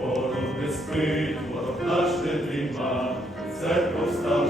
Ворог не спить, ворог наш не дріма, це повстав.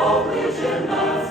покличе нас,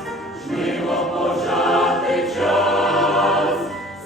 жниво пожати час,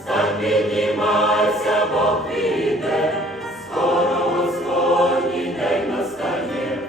стань піднімайся, бо піде, скоро Господній день настає,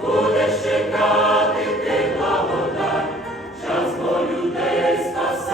будеш чекати ти благодай, час бо людей спасай.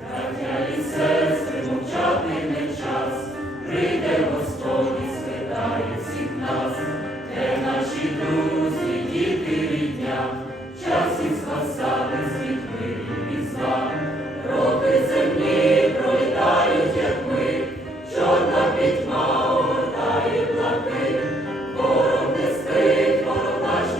Братя і сестри, мовчати не час, прийде.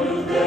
Hallelujah.